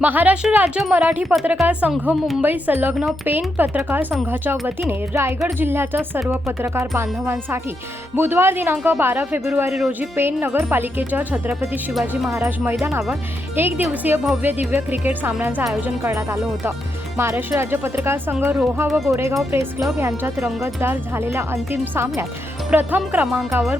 महाराष्ट्र राज्य मराठी पत्रकार संघ मुंबई संलग्न पेन पत्रकार संघाच्या वतीने रायगड जिल्ह्याच्या सर्व पत्रकार बांधवांसाठी बुधवार दिनांक बारा फेब्रुवारी रोजी पेन नगरपालिकेच्या छत्रपती शिवाजी महाराज मैदानावर एक दिवसीय भव्य दिव्य क्रिकेट सामन्यांचं आयोजन करण्यात आलं होतं. महाराष्ट्र राज्य पत्रकार संघ रोहा व गोरेगाव प्रेस क्लब यांच्यात रंगतदार झालेल्या अंतिम सामन्यात प्रथम क्रमांकावर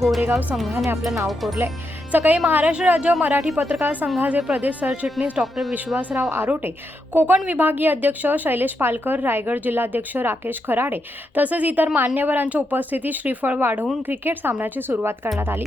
गोरेगाव संघाने आपलं नाव कोरलंय. सकाळी महाराष्ट्र राज्य मराठी पत्रकार संघाचे प्रदेश सरचिटणीस डॉक्टर विश्वासराव आरोटे कोकण विभागीय अध्यक्ष शैलेश पालकर रायगड जिल्हाध्यक्ष राकेश खराडे तसेच इतर मान्यवरांच्या उपस्थितीत श्रीफळ वाढवून क्रिकेट सामन्याची सुरुवात करण्यात आली.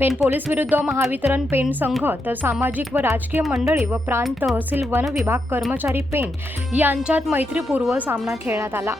पेन पोलीस विरुद्ध महावितरण पेन संघ तर सामाजिक व राजकीय मंडळी व प्रांत तहसील वन विभाग कर्मचारी पेन यांच्यात मैत्रीपूर्व सामना खेळण्यात आला.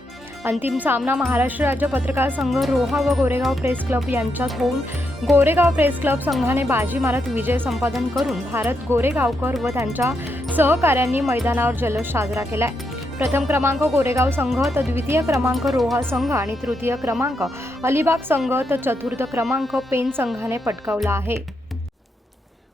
अंतिम सामना महाराष्ट्र राज्य पत्रकार संघ रोहा व गोरेगाव प्रेस क्लब यांच्यात होऊन गोरेगाव प्रेस क्लब संघाने बाजी मारत विजय संपादन करून भारत गोरेगावकर व त्यांच्या सहकाऱ्यांनी मैदानावर जल्लोष साजरा केलाय. प्रथम क्रमांक गोरेगाव संघ तर द्वितीय क्रमांक रोहा संघ आणि तृतीय क्रमांक अलिबाग संघ तर चतुर्थ क्रमांक पेन संघाने पटकावला आहे.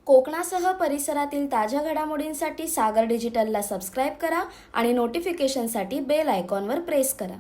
कोकणासह परिसरातील ताज्या घडामोडींसाठी सागर डिजिटलला सबस्क्राईब करा आणि नोटिफिकेशनसाठी बेल आयकॉनवर प्रेस करा.